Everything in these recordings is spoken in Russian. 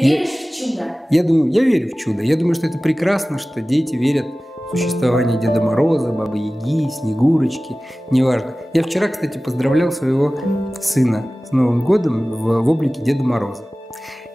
Ты я, веришь в чудо? Я думаю, я верю в чудо. Я думаю, что это прекрасно, что дети верят в существование Деда Мороза, Бабы Яги, Снегурочки, неважно. Я вчера, кстати, поздравлял своего сына с Новым годом в, в облике Деда Мороза.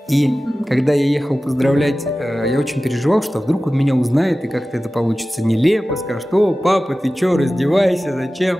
И когда я ехал поздравлять, э, я очень переживал, что вдруг он меня узнает и как-то это получится нелепо, скажет, о, папа, ты чё, раздевайся, зачем?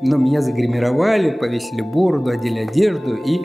Но меня загримировали, повесили бороду, одели одежду, и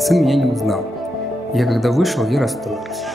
сын меня не узнал. Я когда вышел, я расстроился.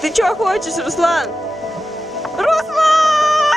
Ты что хочешь, Руслан? Руслан!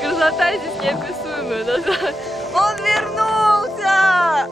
Красота здесь неописуемая. Он вернулся!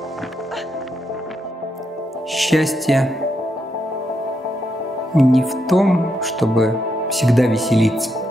Счастье не в том, чтобы всегда веселиться.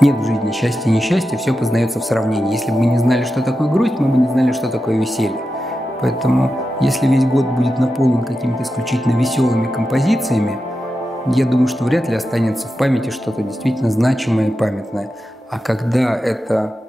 Нет в жизни счастья и несчастья, все познается в сравнении. Если бы мы не знали, что такое грусть, мы бы не знали, что такое веселье. Поэтому, если весь год будет наполнен какими-то исключительно веселыми композициями, я думаю, что вряд ли останется в памяти что-то действительно значимое и памятное. А когда это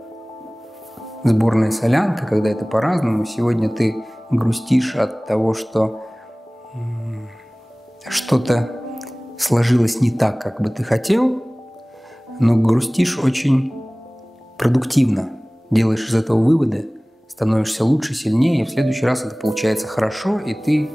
сборная солянка, когда это по-разному, сегодня ты грустишь от того, что что-то сложилось не так, как бы ты хотел, но грустишь очень продуктивно, делаешь из этого выводы, становишься лучше, сильнее, и в следующий раз это получается хорошо, и ты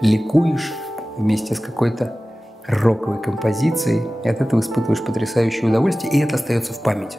ликуешь вместе с какой-то роковой композицией, и от этого испытываешь потрясающее удовольствие, и это остается в памяти.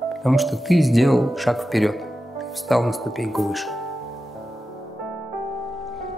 Потому что ты сделал шаг вперед, ты встал на ступеньку выше.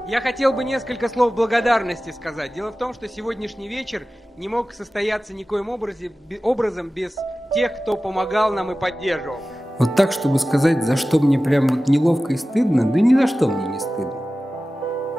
Я хотел бы несколько слов благодарности сказать. Дело в том, что сегодняшний вечер не мог состояться никоим образе, образом без тех, кто помогал нам и поддерживал. Вот так, чтобы сказать, за что мне прям вот неловко и стыдно, да ни за что мне не стыдно.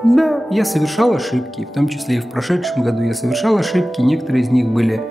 Да, я совершал ошибки, в том числе и в прошедшем году я совершал ошибки. Некоторые из них были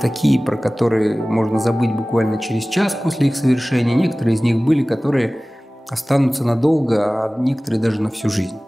такие, про которые можно забыть буквально через час после их совершения. Некоторые из них были, которые останутся надолго, а некоторые даже на всю жизнь.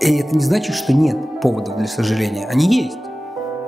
И это не значит, что нет поводов для сожаления. Они есть.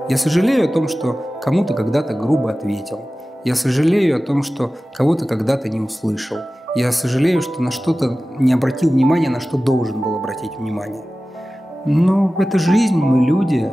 Я сожалею о том, что кому-то когда-то грубо ответил. Я сожалею о том, что кого-то когда-то не услышал. Я сожалею, что на что-то не обратил внимания, на что должен был обратить внимание. Но это жизнь, мы люди,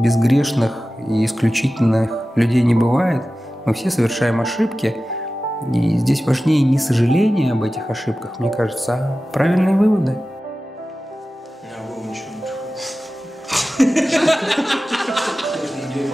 безгрешных и исключительных людей не бывает. Мы все совершаем ошибки – и здесь важнее не сожаление об этих ошибках, мне кажется, а правильные выводы. А Вова ничего не приходит.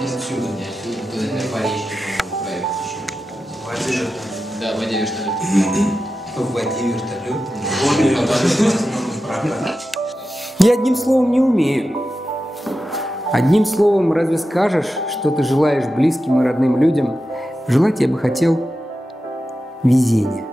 Отсюда, не отсюда, туда на Париж, проект еще. Да, в воде вертолет. В воде вертолет? Я одним словом не умею. Одним словом, разве скажешь, что ты желаешь близким и родным людям? Желать я бы хотел везения.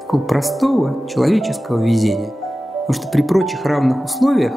Такого простого человеческого везения. Потому что при прочих равных условиях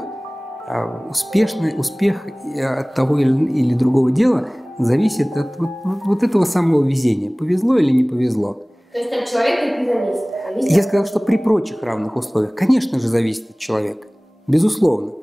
а, успешный успех от того или другого дела зависит от вот, вот этого самого везения. Повезло или не повезло. То есть от человека это не зависит? А Я сказал, что при прочих равных условиях, конечно же, зависит от человека. Безусловно.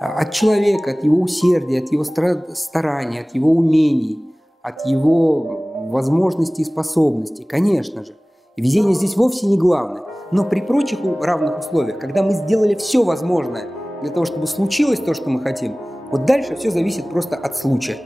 А, от человека, от его усердия, от его старания, от его умений, от его возможностей и способностей, конечно же. везение здесь вовсе не главное. Но при прочих равных условиях, когда мы сделали все возможное для того, чтобы случилось то, что мы хотим, вот дальше все зависит просто от случая,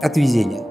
от везения.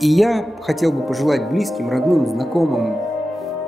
И я хотел бы пожелать близким, родным, знакомым,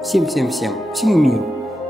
всем-всем-всем, всему миру.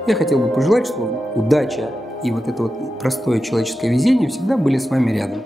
Я хотел бы пожелать, чтобы удача и вот это вот простое человеческое везение всегда были с вами рядом.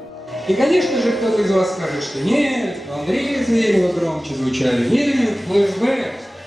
И, конечно же, кто-то из вас скажет, что нет, Андрей Зверева громче звучали, нет, ФСБ.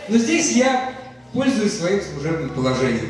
Но здесь я пользуюсь своим служебным положением.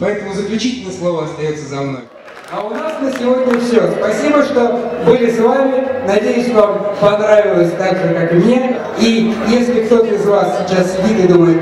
Поэтому заключительное слово остается за мной. А у нас на сегодня все. Спасибо, что были с вами. Надеюсь, вам понравилось так же, как и мне. И если кто-то из вас сейчас сидит и думает,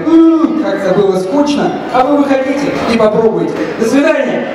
как-то было скучно, а вы выходите и попробуйте. До свидания!